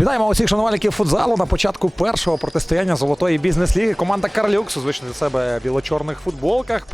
Вітаємо усіх шанувальників футзалу на початку першого протистояння золотої бізнес-ліги. Команда Карлюкс звичних для себе біло-чорних футболках.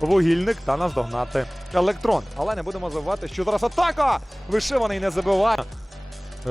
Вугільник та наздогнати електрон. Але не будемо забувати, що зараз атака! Вишиваний не забиває.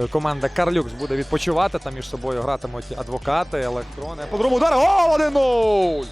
Е, Команда Карлюкс буде відпочивати. Там між собою гратимуть адвокати, електрони. По другому удар. Гол 1-0!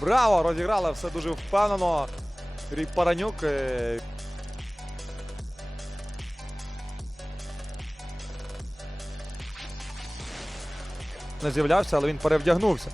Браво! Розіграли все дуже впевнено. Рік Паранюк. Не з'являвся, але він перевдягнувся.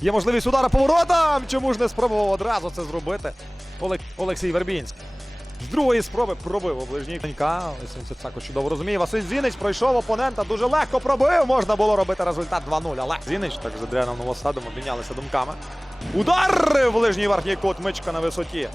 Є можливість удара поворотом. Чому ж не спробував одразу це зробити. Олексій Вербінський? З другої спроби пробив у ближній конька. Це також чудово розуміє. Василь Зінич пройшов опонента, дуже легко пробив. Можна було робити результат 2-0. Але Зінич так з Адріаном Новосадом обмінялися думками. Удар в ближній верхній кут мичка на висоті.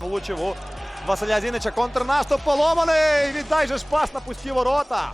Влучив у Василя Зінича контрнаступ поломаний. Віддай же ж пас на пусті ворота.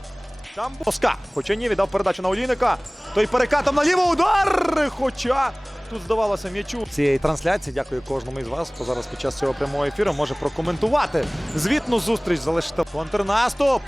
Там Боска. Хоча ні, віддав передачу на Олійника. Той перекатом наліво удар. Хоча тут здавалося м'ячу цієї трансляції. Дякую кожному із вас, хто зараз під час цього прямого ефіру може прокоментувати звітну зустріч. Залишити контрнаступ.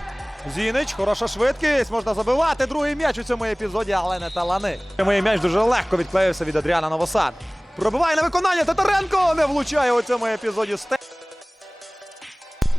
Зінич, хороша швидкість. Можна забивати другий м'яч у цьому епізоді, але не талани. Прямий м'яч дуже легко відклеївся від Адріана Новосад. Пробиває на виконання. Татаренко не влучає у цьому епізоді.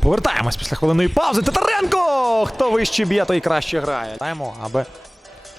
Повертаємось після хвилинної паузи. Татаренко! Хто вище б'є, той краще грає. Даємо, аби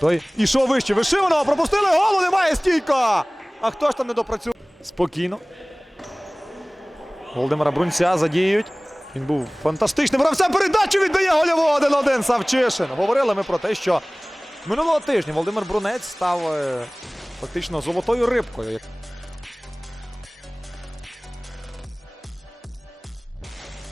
той ішов вище. Вишиваного пропустили голу, немає стійка! А хто ж там не допрацював? Спокійно. Володимира Брунця задіють. Він був фантастичним гравцем. Передачу віддає гольову 1-1 Савчишин. Говорили ми про те, що минулого тижня Володимир Брунець став е, фактично золотою рибкою.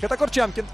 Кита Корчамкін.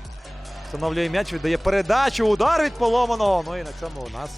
Встановлює м'яч, віддає передачу, удар від поломаного. Ну і на цьому у нас.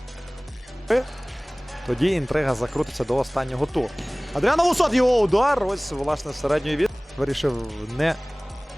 Тоді інтрига закрутиться до останнього туру. Адріано Вусот, його удар. Ось, власне, середньої від. Вирішив не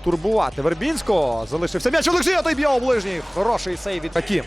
турбувати Вербінського. Залишився м'яч Олексія, той б'є у ближній. Хороший сейв від Акім.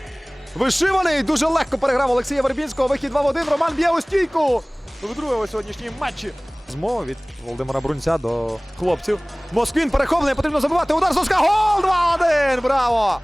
Вишиваний, дуже легко переграв Олексія Вербінського. Вихід 2 в 1. Роман б'є у стійку. Вдруге у сьогоднішній матчі. Змова від Володимира Брунця до хлопців. Москвін перехоплений, потрібно забивати. Удар Соска. Гол 2-1. Браво!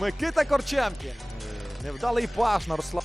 Микита Корчемкін. Е, Невдалий паш на Руслан.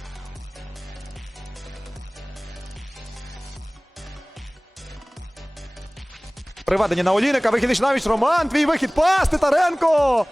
Приведення на Олійника. Вихід навіть Роман. Твій вихід. Пас Титаренко.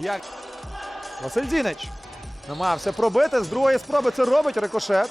Як Василь Зінич. Намагався пробити. З другої спроби це робить рикошет.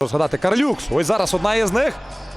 Згадати Карлюкс. Ось зараз одна із них.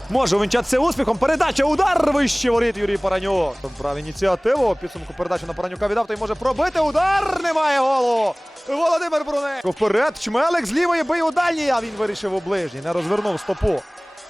Може увінчатися успіхом. Передача, удар вище воріт Юрій Паранюк. Брав ініціативу. Підсумку передачу на Паранюка віддав. Той може пробити. Удар немає голу. Володимир Бруненко. Вперед. Чмелик з лівої бий у дальній, а він вирішив у ближній. Не розвернув стопу.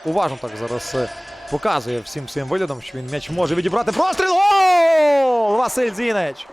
Уважно так зараз е, показує всім своїм виглядом, що він м'яч може відібрати. Простріл! Гол! Василь Зінич.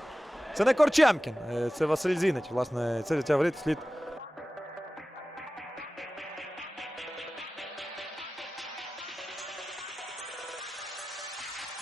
Це не Корчемкін, е, це Василь Зінич. Власне, це воріт слід.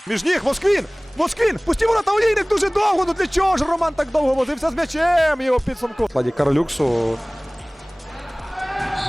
Між ніг Москвін! Москвін! Пусті ворота Олійник дуже довго! Ну для чого ж Роман так довго возився з м'ячем? Його підсумку. Складі Карлюксу.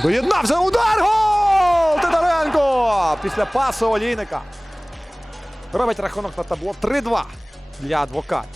Доєднався удар! Гол! Титаренко! Після пасу Олійника. Робить рахунок на табло 3-2 для адвокатів.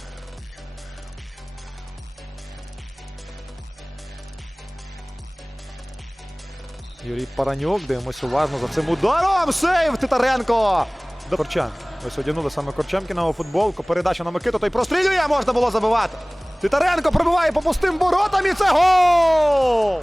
Юрій Паранюк, дивимось уважно за цим ударом. Сейв Титаренко! До Корчан. Ось одягнули саме Корчамкіна у футболку. Передача на Микиту, той прострілює, можна було забивати. Титаренко пробиває по пустим воротам і це гол!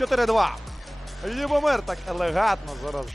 4-2. Любомир так елегантно зараз.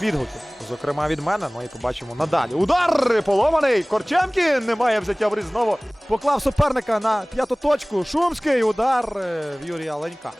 Відгуки, зокрема від мене. Ну і побачимо надалі. Удар поломаний. Корчемкін немає взяття в знову. Поклав суперника на п'яту точку. Шумський удар е, в Юрія Ленька.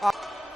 А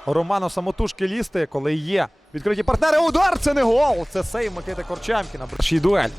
Роману самотужки лізти, коли є відкриті партнери. Удар! Це не гол! Це сейв Микити Корчемкіна. Перший дуель.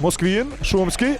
Москвін, Шумський.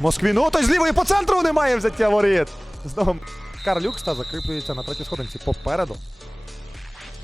Москвіну, той з лівої по центру немає взяття воріт. Знову Карлюкс та закріплюється на третій сходинці попереду.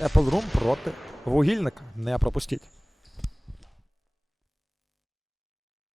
Apple Room проти вугільника. Не пропустіть.